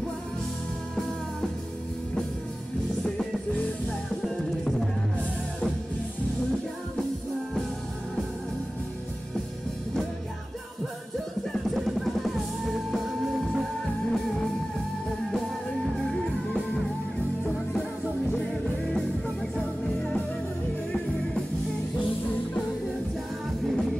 Tu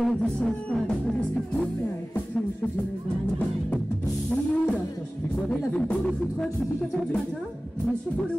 Bye. Il a fait le tour du food truck depuis 4h du matin, il est sur Paul.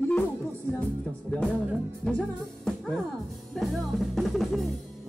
Il est où encore celui-là Putain, ils derrière là Benjamin Ah Ben alors, où t'étais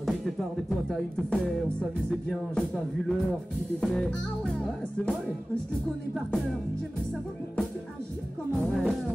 Invité par des potes à une te fait, on s'amusait bien, j'ai pas vu l'heure qu'il était. Ah ouais Ouais, c'est vrai. Je te connais par cœur, j'aimerais savoir pourquoi tu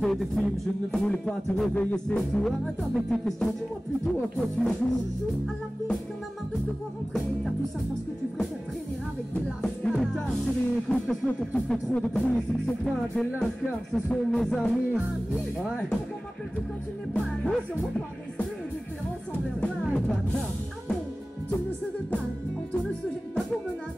fais des films, je ne voulais pas te réveiller, c'est tout. Arrête avec tes questions, dis-moi plutôt à quoi tu joues. Je joue à la vie comme un marre de te voir rentrer Car tout ça parce que tu préfères traîner avec des Il est tard, chérie, écoute, laisse-le pour tout fait trop de bruit. Ce ne sont pas des lascars, ce sont mes amis. Amis, Ouais. pourquoi m'appelles-tu quand tu n'es pas là Sûrement pas rester indifférent envers Les toi. Ah bon, tu ne savais pas Anton ne se gêne pas pour me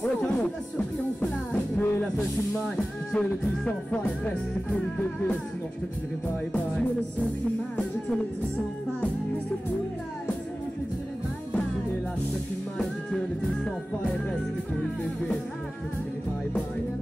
tu l'as surpris en flag Tu es la seule qui m'aille, je te le dis sans faille. Reste cool, bébé, sinon je te dirai bye Tu es bye. le seul qui m'aille, je te le dis sans faille Reste cool sinon je te dirai bye Tu bye es la seule qui m'aille, je te le dis sans faille. Reste cool, bébé, sinon je te dirai bye Tu bye. es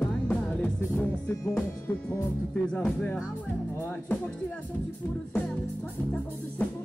bye bye? Allez, c'est bon, c'est c'est bon, tu peux prendre toutes tes affaires. Ah ouais, Ouais. Tu crois que je t'ai attendu pour le faire? Toi et ta bande de serpents,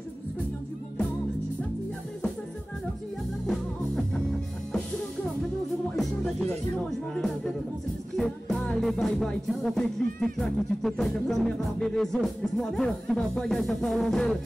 C'est- Allez bye bye, tu prends tes clics, tes claques et tu te tailles comme ta mère avait raison. Laisse-moi donc, tu m'as pas gagné, ça parle en gel.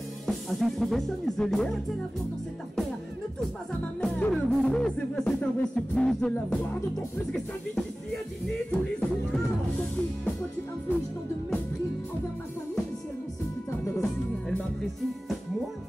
As-tu trouvé ça, muselière Arrêtez la bourre dans cette affaire Ne touche pas à ma Je mère le voudrais, c'est vrai, c'est un vrai supplice de la voir. D'autant plus que ça vit ici à dîner tous les soirs. pourquoi tu infliges tant de mépris envers ma famille Si elle m'aussi plus tard Elle m'apprécie,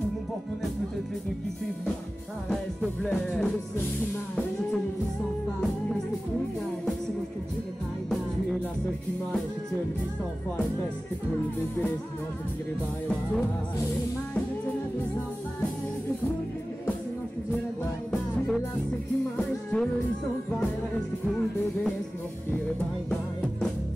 ou mon porte-monnaie, peut-être les deux qui voir. Arrête, s'il te Tu es plaît. le seul qui m'aille, je te le dis sans faille Reste cool guy, sinon je te dirai bye bye Tu es la seule qui m'aille, je te le dis sans faille. Reste cool, bébé, sinon je te dirai bye Tu es le bye. seul qui m'aille, je te le dis sans faille Reste cool bébé, sinon je te dirai bye bye Tu es la seule qui m'aille, je te le dis sans faille. Reste cool, bébé, sinon je te dirai bye bye.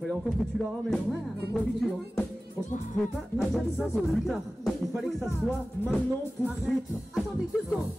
Fallait encore que tu la ramènes, hein, comme d'habitude. Hein. Franchement, tu pouvais pas attendre ça pour plus tard. Il fallait que ça soit maintenant, tout de suite. Attendez deux secondes.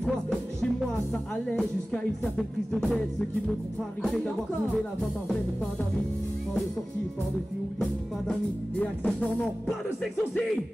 C'est Chez moi, ça allait jusqu'à une certaine prise de tête. Ce qui me contrarie, c'est d'avoir trouvé la vingtaine. Pas d'amis, pas de sortie, pas de oublie, pas d'amis. Et accessoirement, pas de sexe aussi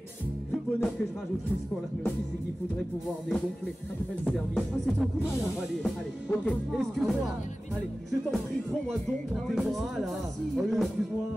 Le bonheur que je rajoute sur la notice, c'est qu'il faudrait pouvoir dégonfler après le service. Oh, c'est ton coup là. Allez, allez, ok, franchement, excuse-moi. ah Allez, je t'en prie, prends-moi donc dans tes bras c'est là. Allez, excuse-moi.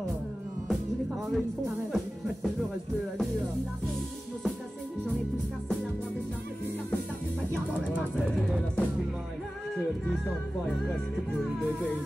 Pas Arrête frère, le reste de là. Suis lassé, je me suis cassé, j'en ai plus cassé la voix déjà. Je le reste je bye bye.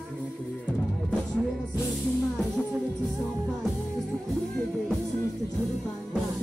Tu es la seule qui m'aille, je te le dis sans faille. Reste cool bébé, sinon je te. Tu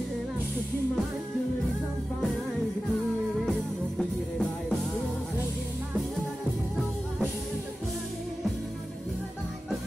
es la seule qui m'aille, je le dis sans faille, reste cool, bébé, sinon je te bye bye.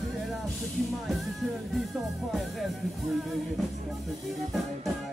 Tu es la seule qui m'aille, je te le dis sans faille, reste cool, bébé, sinon je te bye.